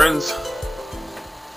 friends.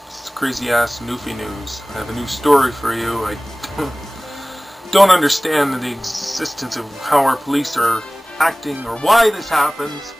This is crazy ass Newfie News. I have a new story for you. I don't understand the existence of how our police are acting or why this happens.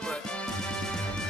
But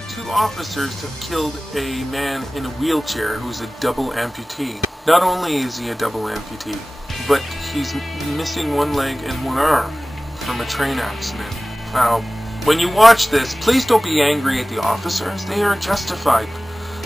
two officers have killed a man in a wheelchair who's a double amputee. Not only is he a double amputee, but he's missing one leg and one arm from a train accident. Now, when you watch this, please don't be angry at the officers. They are justified.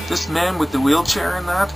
This man with the wheelchair and that,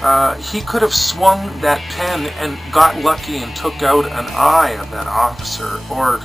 uh, he could have swung that pen and got lucky and took out an eye of that officer, or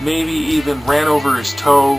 maybe even ran over his toe,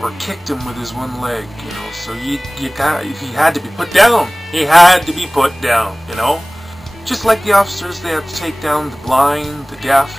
or kicked him with his one leg. You know, so you you got he had to be put down. He had to be put down. You know, just like the officers, they have to take down the blind, the deaf,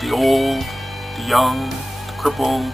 the old, the young, the crippled,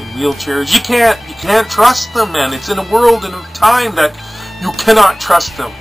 in wheelchairs. You can't you can't trust them, man. It's in a world and a time that you cannot trust them.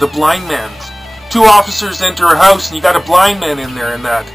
The blind man's. Two officers enter a house and you got a blind man in there and that.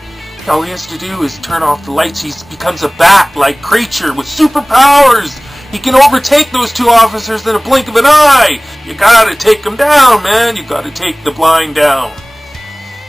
All he has to do is turn off the lights. He becomes a bat-like creature with superpowers. He can overtake those two officers in a blink of an eye. You gotta take them down, man. You gotta take the blind down.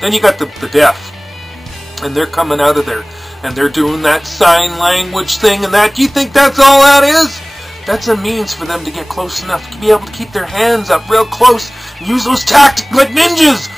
Then you got the, the deaf. And they're coming out of there and they're doing that sign language thing and that. Do you think that's all that is? That's a means for them to get close enough to be able to keep their hands up real close and use those tactics like ninjas.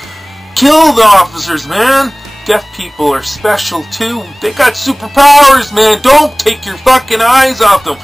Kill the officers, man. Deaf people are special too. They got superpowers, man. Don't take your fucking eyes off them.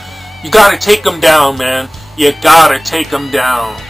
You gotta take them down, man. You gotta take them down.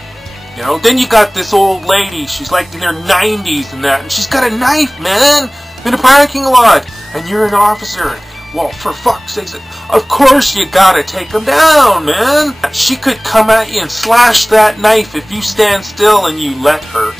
You know, then you got this old lady. She's like in her 90s and that, and she's got a knife, man, in a parking lot and you're an officer. Well, for fuck's sake, of course you gotta take him down, man. She could come at you and slash that knife if you stand still and you let her.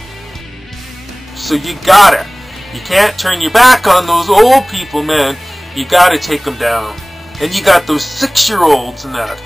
So you gotta. You can't turn your back on those old people, man. You gotta take them down. And you got those six-year-olds and that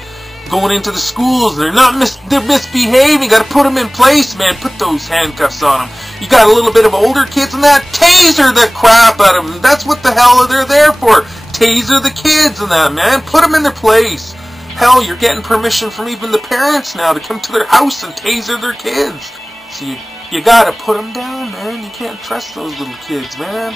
going into the schools. They're not mis they're misbehaving. You got to put them in place, man. Put those handcuffs on them. You got a little bit of older kids and that taser the crap out of them. That's what the hell they're there for. Taser the kids and that, man. Put them in their place. Hell, you're getting permission from even the parents now to come to their house and taser their kids. So you, you gotta put them down, man. You can't trust those little kids, man.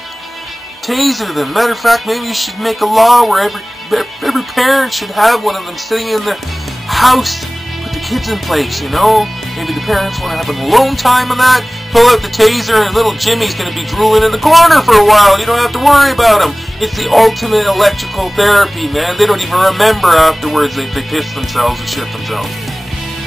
Taser them. Matter of fact, maybe you should make a law where every every parent should have one of them sitting in their house. Put the kids in place, you know. Maybe the parents want to have an alone time on that. Pull out the taser, and little Jimmy's going to be drooling in the corner for a while. You don't have to worry about him. It's the ultimate electrical therapy, man. They don't even remember afterwards they, they piss themselves and shit themselves.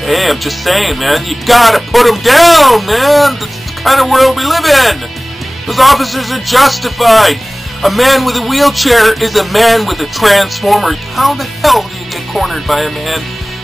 Hey, I'm just saying, man. You gotta put them down, man. That's the kind of world we live in. Those officers are justified. A man with a wheelchair is a man with a transformer. How the hell do you get cornered by a man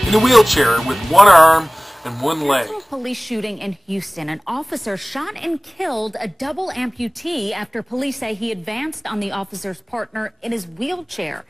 in a wheelchair with one arm and one leg? Police shooting in Houston. An officer shot and killed a double amputee after police say he advanced on the officer's partner in his wheelchair.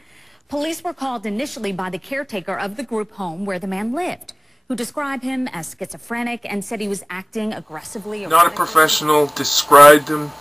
Police were called initially by the caretaker of the group home where the man lived who described him as schizophrenic and said he was acting aggressively. Not a professional, described him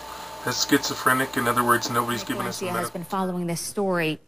as schizophrenic. In other words, nobody's given us a has been following this story.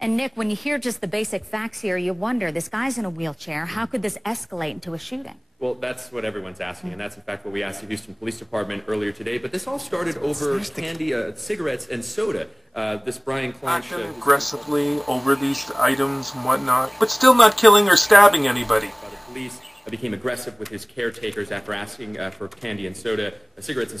And Nick, when you hear just the basic facts here, you wonder, this guy's in a wheelchair. How could this escalate into a shooting? Well, that's what everyone's asking, and that's in fact what we asked the Houston Police Department earlier today. But this all started over candy, uh, cigarettes, and soda. Uh, this Brian Claunch acting uh, aggressively over these items and whatnot, but still not killing or stabbing anybody. By the police became aggressive with his caretakers after asking uh, for candy and soda, uh, cigarettes and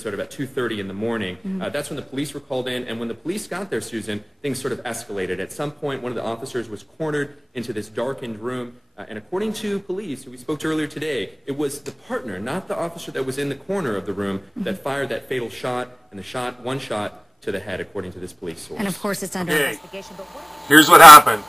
soda about 2.30 in the morning. Mm-hmm. Uh, that's when the police were called in, and when the police got there, Susan, things sort of escalated. At some point, one of the officers was cornered into this darkened room, uh, and according to police, who we spoke to earlier today, it was the partner, not the officer that was in the corner of the room, mm-hmm. that fired that fatal shot, and the shot, one shot, to the head, according to this police source. And of course, it's under okay. investigation. But what Here's what happened.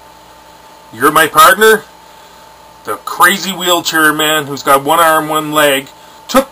You're my partner the crazy wheelchair man who's got one arm, one leg, took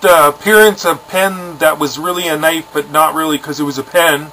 the appearance of pen that was really a knife, but not really because it was a pen,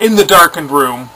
in the darkened room.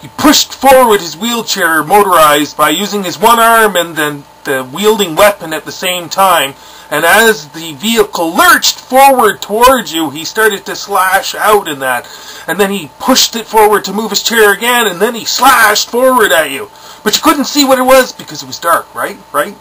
He pushed forward his wheelchair motorized by using his one arm and then the wielding weapon at the same time. And as the vehicle lurched forward towards you, he started to slash out in that. And then he pushed it forward to move his chair again, and then he slashed forward at you. But you couldn't see what it was because it was dark, right? Right?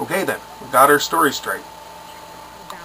Okay then. We got our story straight.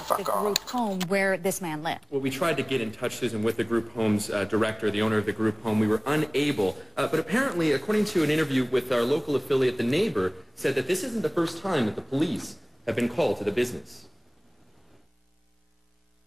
About the Fuck off. group home where this man lived. Well, we tried to get in touch, Susan, with the group home's uh, director, the owner of the group home. We were unable. Uh, but apparently, according to an interview with our local affiliate, The Neighbor, said that this isn't the first time that the police have been called to the business.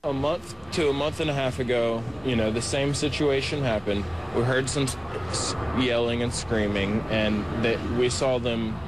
A month to a month and a half ago, you know, the same situation happened. We heard some s- s- yelling and screaming, and that we saw them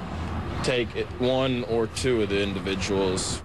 take one or two of the individuals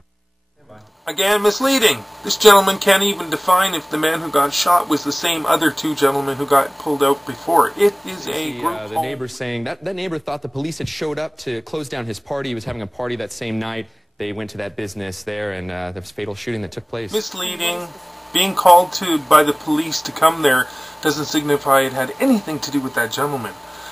Again, misleading. This gentleman can't even define if the man who got shot was the same other two gentlemen who got pulled out before. It is a The, group uh, the neighbor saying that that neighbor thought the police had showed up to close down his party. He was having a party that same night. They went to that business there, and uh, there was a fatal shooting that took place. misleading. Being called to by the police to come there doesn't signify it had anything to do with that gentleman,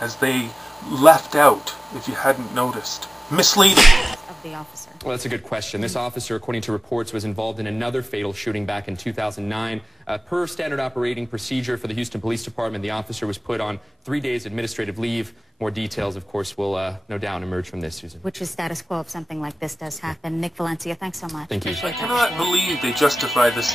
as they left out. If you hadn't noticed, misleading. Of the officer. Well, that's a good question. This officer, according to reports, was involved in another fatal shooting back in 2009. Uh, per standard operating procedure for the Houston Police Department, the officer was put on three days administrative leave. More details, of course, will uh, no doubt emerge from this, Susan. Which is status quo if something like this does happen. Nick Valencia, thanks so much. Thank you. I Appreciate that. cannot believe they justify this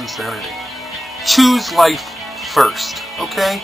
insanity. Choose life first, okay?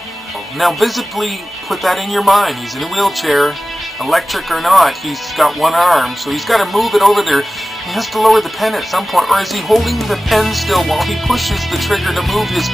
Now visibly put that in your mind. He's in a wheelchair, electric or not, he's got one arm, so he's got to move it over there. He has to lower the pen at some point, or is he holding the pen still while he pushes the trigger to move his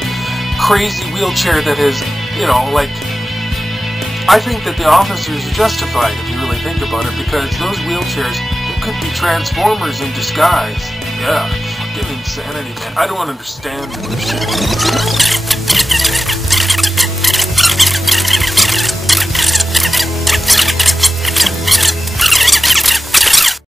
crazy wheelchair that is, you know, like... I think that the officers are justified if you really think about it, because those wheelchairs, they could be transformers in disguise. Yeah, fucking insanity, man. I don't understand this.